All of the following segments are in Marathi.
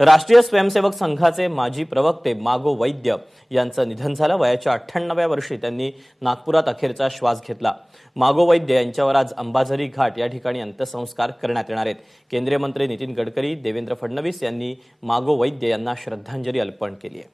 राष्ट्रीय स्वयंसेवक संघाचे माजी प्रवक्ते मागो वैद्य यांचं निधन झालं. वयाच्या अठ्ठ्याण्णव्या वर्षी त्यांनी नागपुरात अखेरचा श्वास घेतला. मागो वैद्य यांच्यावर आज अंबाझरी घाट या ठिकाणी अंत्यसंस्कार करण्यात येणार आहेत. केंद्रीय मंत्री नितीन गडकरी देवेंद्र फडणवीस यांनी मागो वैद्य यांना श्रद्धांजली अर्पण केली आहे.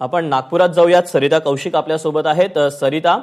आपण नागपुरात जाऊयात. सरिता कौशिक आपल्यासोबत आहेत सरिता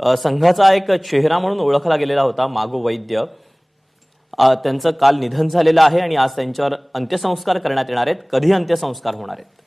संघाचा एक चेहरा म्हणून ओळखला गेलेला होता मागो वैद्य. त्यांचं काल निधन झालेलं आहे आणि आज त्यांच्यावर अंत्यसंस्कार करण्यात येणार आहेत. कधी अंत्यसंस्कार होणार आहेत?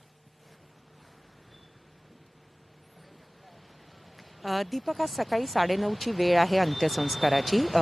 दीपक आज सकाळी साडेनऊची वेळ आहे अंत्यसंस्काराची. अ,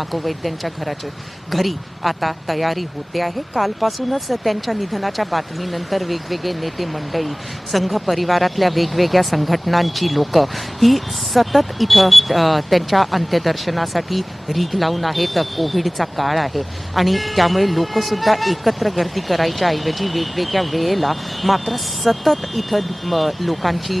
वैद्यांच्या घराच्या घरी आता तयारी होते आहे. कालपासूनच त्यांच्या निधनाच्या बातमीनंतर वेगवेगळे नेते मंडळी संघ परिवारातल्या वेगवेगळ्या संघटनांची लोक ही सतत इथं त्यांच्या अंत्यदर्शनासाठी रीग लावून आहेत. कोविडचा काळ आहे आणि त्यामुळे लोकसुद्धा एकत्र गर्दी करायच्या ऐवजी वेगवेगळ्या वेळेला मात्र सतत इथं लोकांची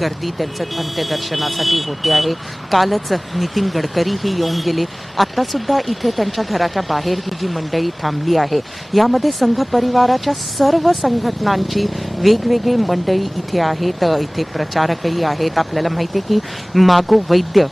गर्दी त्यांचं अंत्यदर्शनासाठी होती आहे. कालच नितीन गडकरी ही येऊन गेले. आत्तासुद्धा इथे त्यांच्या घराच्या बाहेर ही जी मंडळी थांबली आहे यामध्ये संघ परिवाराच्या सर्व संघटनांची वेगवेगळी मंडळी इथे आहेत इथे प्रचारकही आहेत. आपल्याला माहिती आहे की मागो वैद्य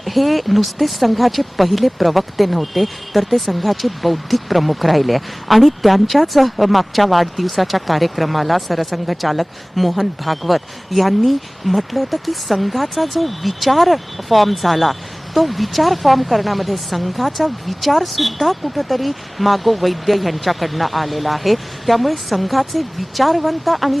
हे नुसतेच संघाचे पहिले प्रवक्ते नव्हते तर ते संघाचे बौद्धिक प्रमुख राहिले. आणि त्यांच्याच मागच्या वाढदिवसाच्या कार्यक्रमाला सरसंघचालक मोहन भागवत यांनी म्हटलं होतं की संघाचा जो विचार फॉर्म झाला तो विचार फॉर्म करण्यामध्ये संघाचा विचारसुद्धा कुठंतरी मागो वैद्य यांच्याकडनं आलेला आहे. त्यामुळे संघाचे विचारवंत आणि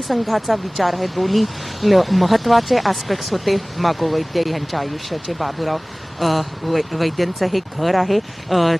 संघाचा विचार हे दोन्ही महत्त्वाचे ॲस्पेक्ट्स होते मागो वैद्य यांच्या आयुष्याचे. बाबूराव वै वैद्यांचं हे घर आहे.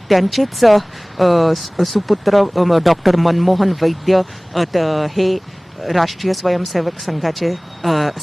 त्यांचेच सुपुत्र डॉक्टर मनमोहन वैद्य त- हे राष्ट्रीय स्वयंसेवक संघाचे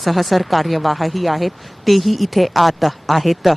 सहसर कार्यवाहही आहेत. तेही इथे आत आहेत.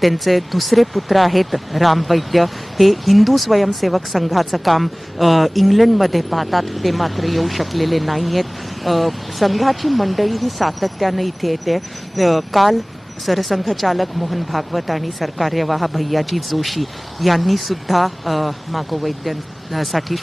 त्यांचे दुसरे पुत्र आहेत राम वैद्य. हे हिंदू स्वयंसेवक संघाचं काम इंग्लंडमध्ये पाहतात. ते मात्र येऊ शकलेले नाही आहेत संघाची मंडळी ही सातत्यानं इथे येते. काल सरसंघचालक मोहन भागवत आणि सरकार्यवाह भैयाजी जोशी यांनी सुद्धा अ, मागो वैद्यांसाठी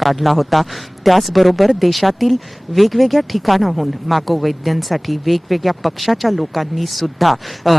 काढला होता. त्याचबरोबर देशातील वेगवेगळ्या ठिकाणाहून मागो वैद्यांसाठी वेगवेगळ्या पक्षाच्या लोकांनी सुद्धा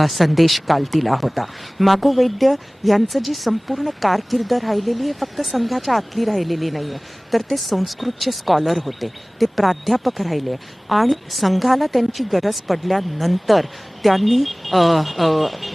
संदेश काल दिला होता. मागो वैद्य यांचं जी संपूर्ण कारकीर्द राहिलेली आहे फक्त संघाच्या आतली राहिलेली नाही आहे तर ते संस्कृतचे स्कॉलर होते ते प्राध्यापक राहिले. आणि संघाला त्यांची गरज पडल्यानंतर त्यांनी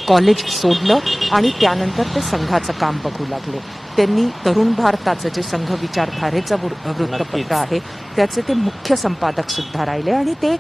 कॉलेज सोडलं आणि त्यानंतर ते संघाचं काम बघू लागले त्यांनी तरुण भारताचं जे संघ विचारधारेचं वृ- वृत्तपत्र. आहे त्याचे ते मुख्य संपादक सुद्धा राहिले आणि ते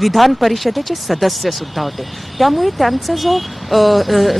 विधान परिषदेचे सदस्य सुद्धा होते त्यामुळे त्यांचं जो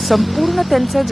संपूर्ण त्यांचं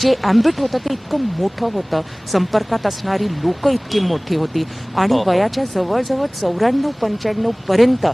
ज- ॲम्बिट होतं ते इतकं मोठं होतं संपर्कात असणारी लोकं इतकी मोठी होती आणि हो, हो. वयाच्या जवळजवळ चौऱ्याण्णव पंच्याण्णव पर्यंत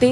ते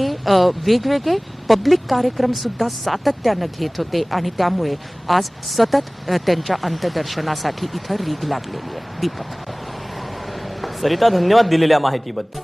वेगवेगळे पब्लिक कार्यक्रम सुद्धा सातत्यानं घेत होते आणि त्यामुळे आज सतत त्यांच्या अंतदर्शनासाठी इथं रीग लागलेली आहे. दीपक. सरिता धन्यवाद दिलेल्या माहितीबद्दल.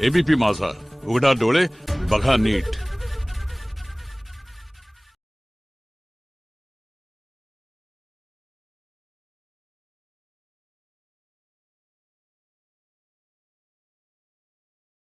एबीपी माझा. उघडा डोळे बघा नीट.